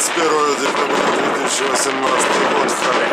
21 декабря 2018 год в Хале.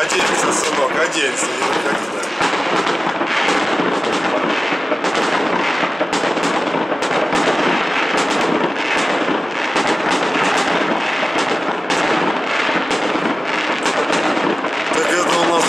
оденься, сынок, оденься.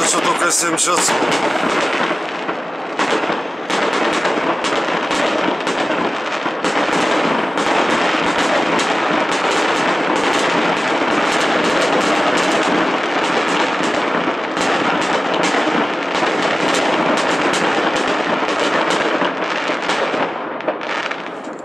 8 часов.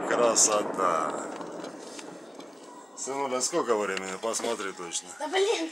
Красота. Сынуля, сколько времени? Посмотри точно. Да блин,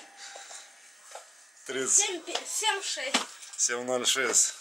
30... 7-6. 7.06.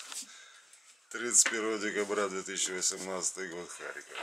31 декабря 2018 год, Харьков.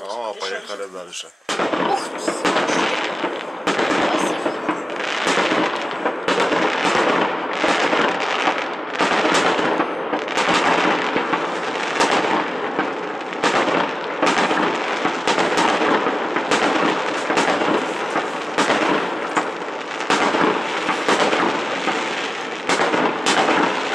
О, поехали дальше. Ух ты.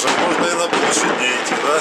Слушай, можно и на не идти, да?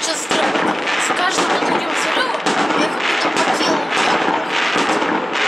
Сейчас с каждым этим взрывом я как будто по телу.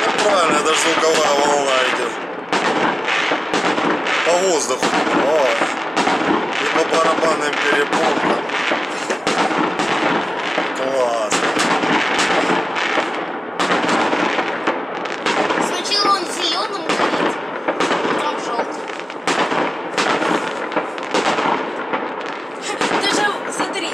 Ну правильно, это же звуковая волна идет. По воздуху. О. И по барабанным перепонкам.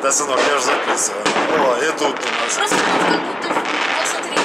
Да, сынок, я же записываю. О, и тут у нас. Просто как будто, посмотри,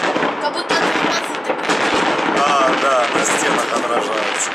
как будто 12 такой. А, да, на стенах отражается.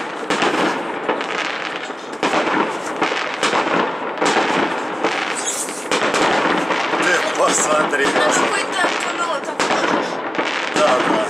Ты посмотри. На какой-то канал это. Да, да.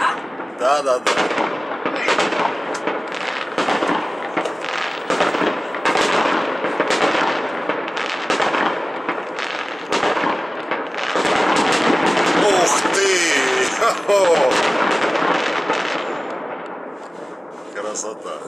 А? Да, да, да. Ух Хо-хо! Красота!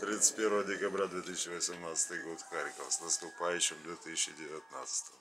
31 декабря 2018 год, Харьков. С наступающим 2019.